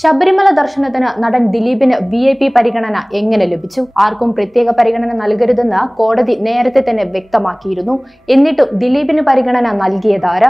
ശബരിമല ദർശനത്തിന് നടൻ ദിലീപിന് വി ഐ പി പരിഗണന എങ്ങനെ ലഭിച്ചു? ആർക്കും പ്രത്യേക പരിഗണന നൽകരുതെന്ന് കോടതി നേരത്തെ തന്നെ വ്യക്തമാക്കിയിരുന്നു. എന്നിട്ടും ദിലീപിന് പരിഗണന നൽകിയതാര?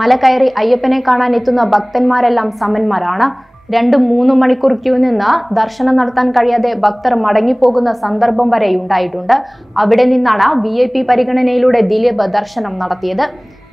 മലകയറി അയ്യപ്പനെ കാണാൻ എത്തുന്ന ഭക്തന്മാരെല്ലാം സമന്മാരാണ്. രണ്ടും മൂന്നും മണിക്കൂർ ക്യൂ നിന്ന് ദർശനം നടത്താൻ കഴിയാതെ ഭക്തർ മടങ്ങിപ്പോകുന്ന സന്ദർഭം വരെ ഉണ്ടായിട്ടുണ്ട്. അവിടെ നിന്നാണ് വി പരിഗണനയിലൂടെ ദിലീപ് ദർശനം നടത്തിയത്.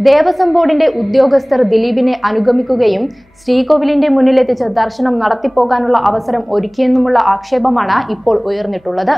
ദേവസ്വം ബോർഡിന്റെ ഉദ്യോഗസ്ഥർ ദിലീപിനെ അനുഗമിക്കുകയും ശ്രീകോവിലിന്റെ മുന്നിലെത്തിച്ച് ദർശനം നടത്തിപ്പോകാനുള്ള അവസരം ഒരുക്കിയെന്നുമുള്ള ആക്ഷേപമാണ് ഇപ്പോൾ ഉയർന്നിട്ടുള്ളത്.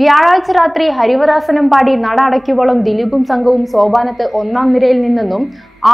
വ്യാഴാഴ്ച രാത്രി ഹരിവരാസനം പാടി നട അടയ്ക്കുവോളം ദിലീപും സംഘവും സോപാനത്ത് ഒന്നാം നിരയിൽ നിന്നെന്നും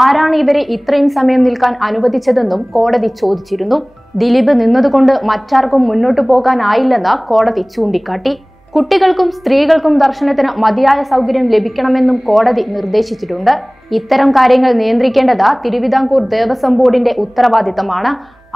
ആരാണ് ഇവരെ ഇത്രയും സമയം നിൽക്കാൻ അനുവദിച്ചതെന്നും കോടതി ചോദിച്ചിരുന്നു. ദിലീപ് നിന്നതുകൊണ്ട് മറ്റാർക്കും മുന്നോട്ടു പോകാനായില്ലെന്ന് കോടതി ചൂണ്ടിക്കാട്ടി. കുട്ടികൾക്കും സ്ത്രീകൾക്കും ദർശനത്തിന് മതിയായ സൗകര്യം ലഭിക്കണമെന്നും കോടതി നിർദ്ദേശിച്ചിട്ടുണ്ട്. ഇത്തരം കാര്യങ്ങൾ നിയന്ത്രിക്കേണ്ടത് തിരുവിതാംകൂർ ദേവസ്വം ബോർഡിന്റെ ഉത്തരവാദിത്തമാണ്.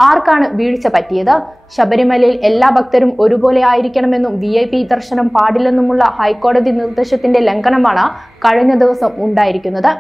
ആർക്കാണ് വീഴ്ച പറ്റിയത്? ശബരിമലയിൽ എല്ലാ ഭക്തരും ഒരുപോലെ ആയിരിക്കണമെന്നും വി ഐ പി ദർശനം പാടില്ലെന്നുമുള്ള ഹൈക്കോടതി നിർദ്ദേശത്തിന്റെ ലംഘനമാണ് കഴിഞ്ഞ ദിവസം ഉണ്ടായിരിക്കുന്നത്.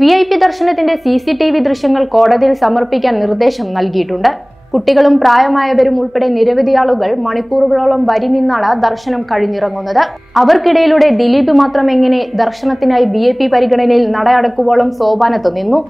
വി ഐ പി ദർശനത്തിന്റെ സി സി ടി വി ദൃശ്യങ്ങൾ കോടതിയിൽ സമർപ്പിക്കാൻ നിർദ്ദേശം നൽകിയിട്ടുണ്ട്. കുട്ടികളും പ്രായമായവരും ഉൾപ്പെടെ നിരവധി ആളുകൾ മണിക്കൂറുകളോളം വരി നിന്നാണ് ദർശനം കഴിഞ്ഞിറങ്ങുന്നത്. അവർക്കിടയിലൂടെ ദിലീപ് മാത്രം എങ്ങനെ ദർശനത്തിനായി ബി എ പി പരിഗണനയിൽ നടയടക്കുവോളം സോപാനത്ത് നിന്നു.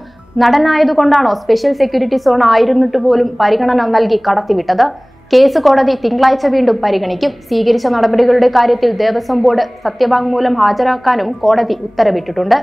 നടനായതുകൊണ്ടാണോ സ്പെഷ്യൽ സെക്യൂരിറ്റി സോൺ ആയിരുന്നിട്ട് പോലും പരിഗണന നൽകി കടത്തിവിട്ടത്? കേസ് കോടതി തിങ്കളാഴ്ച വീണ്ടും പരിഗണിക്കും. സ്വീകരിച്ച നടപടികളുടെ കാര്യത്തിൽ ദേവസ്വം ബോർഡ് സത്യവാങ്മൂലം ഹാജരാക്കാനും കോടതി ഉത്തരവിട്ടിട്ടുണ്ട്.